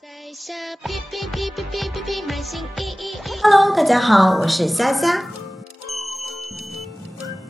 在下哔哔哔哔哔哔哔，满心意。Hello，大家好，我是虾虾。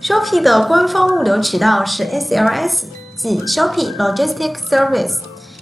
Shopee 的官方物流渠道是 SLS，即 Shopee Logistic Service，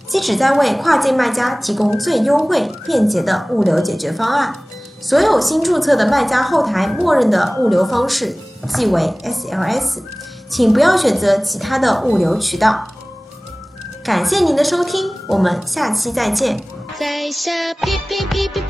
即旨在为跨境卖家提供最优惠、便捷的物流解决方案。所有新注册的卖家后台默认的物流方式即为 SLS，请不要选择其他的物流渠道。感谢您的收听，我们下期再见。在下哔哔哔哔，